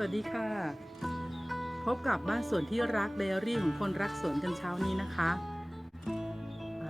วัสดีค่ะ พบกับบ้านสวนที่รักเดรี่ของคนรักสวนกันเช้านี้นะคะ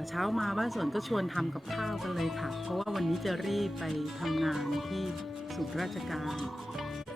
เช้ามาบ้านสวนก็ชวนทำกับข้าวกันเลยค่ะ เพราะว่าวันนี้จะรีบไปทำงานที่ศูนย์ราชการ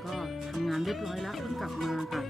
ก็ทำงานเรียบร้อยแล้วเพิ่งกลับมาค่ะ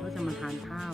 ก็จะมาทานข้าว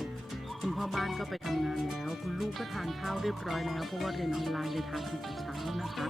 คุณพ่อบ้านก็ไปทำงานแล้วคุณ ลูกก็ทานข้าวเรียบร้อยแล้ว เพราะว่าเรียนออนไลน์เลยทานตั้งแต่เช้านะคะ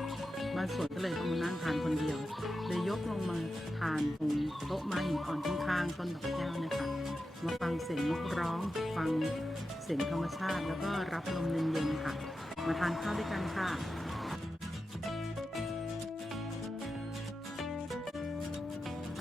บ้านสวนก็เลยต้องมานั่งทานคนเดียว เลยยกลงมาทานตรงโต๊ะไม้หินอ่อนข้างๆต้นดอกแก้วเนะคะมาฟังเสียงนกร้อง ฟังเสียงธรรมชาติ แล้วก็รับลมเย็นๆค่ะ มาทานข้าวด้วยกันค่ะ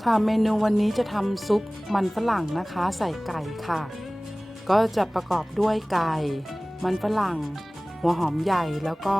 ค่ะเมนูวันนี้จะทำซุปมันฝรั่งนะคะ ใส่ไก่ค่ะ ก็จะประกอบด้วยไก่ มันฝรั่ง หัวหอมใหญ่แล้วก็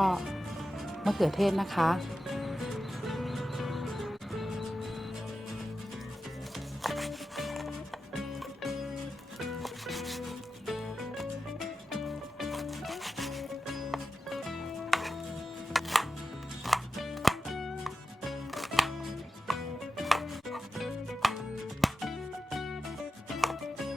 มะเขือเทศนะคะ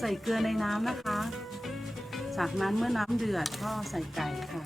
ใส่เกลือในน้ำนะคะ จากนั้นเมื่อน้ำเดือดก็ใส่ไก่ค่ะ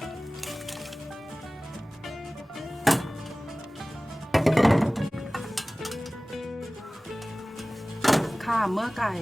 ค่ะเมื่อไก่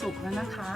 สุกแล้วนะคะ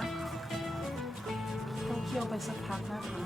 ต้องเคี่ยวไปสักพักนะคะ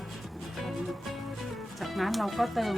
จากนั้นเราก็เติม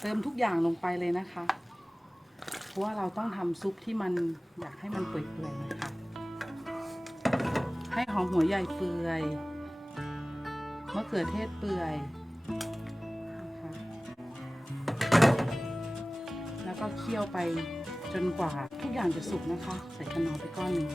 เติมทุกอย่างลงไปเลยนะคะ ราะว่าเราต้องทำซุปที่มันอยากให้มันเปื่อยๆนะคะให้หอมหัวใหญ่เปื่อยมะเขือเทศเปื่อยนะคะแล้วก็เคี่ยวไปจนกว่าทุกอย่างจะสุกนะคะ ใส่ขนอไปก้อนหนึ่ง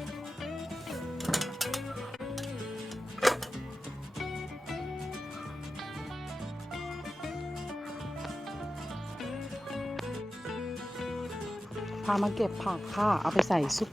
พามาเก็บผักค่ะ เอาไปใส่ซุป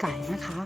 ไก่นะคะ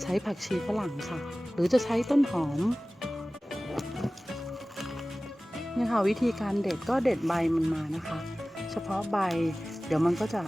ใช้ผักชีฝรั่งค่ะ หรือจะใช้ต้นหอมนี่ค่ะวิธีการเด็ดก็เด็ดใบมันมานะคะ เฉพาะใบเดี๋ยวมันก็จะ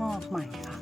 งอกใหม่ค่ะ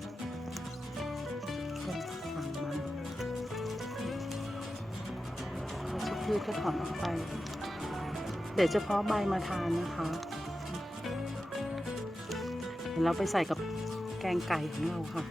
ฝั่งมันชุบพืชก็ถอนออกไป เด็ดเฉพาะใบมาทานนะคะ เราไปใส่กับแกงไก่ของเราค่ะ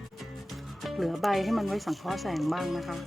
เหลือใบให้มันไว้สังเคราะห์แสงบ้างนะคะ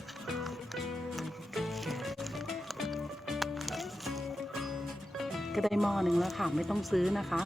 ก็ได้หม้อหนึ่งแล้วค่ะ ไม่ต้องซื้อนะคะ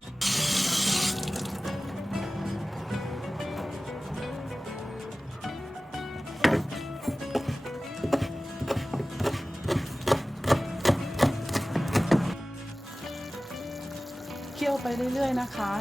เคี่ยวไปเรื่อย ๆ นะคะ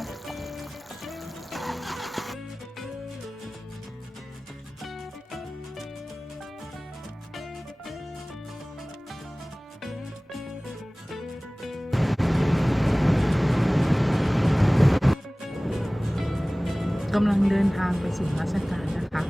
ำลังเดินทางไปสู่ราชการนะคะ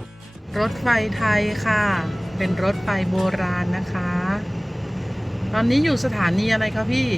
รถไฟไทยค่ะ เป็นรถไฟโบราณนะคะ ตอนนี้อยู่สถานีอะไรคะพี่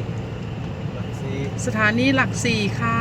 หลักซีสถานีหลักสี่ค่ะ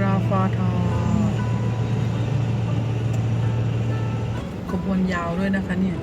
รอฟอทอขบวนยาวด้วยนะคะเนี่ย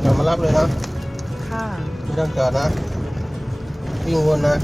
วนกลับมารับเลยนะค่ะไม่ต้องจอดนะวิ่งวนนะ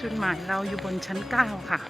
จุดหมายเราอยู่บนชั้น9ค่ะ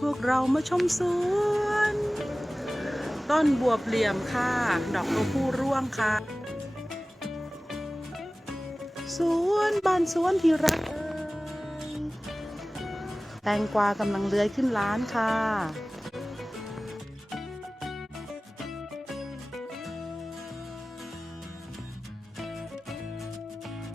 พวกเรามาชมสวน ต้นบัวเปลี่ยมค่ะ ดอกตัวผู้ร่วงค่ะ สวนบ้านสวนที่รักแตงกวากำลังเลื้อยขึ้นร้านค่ะ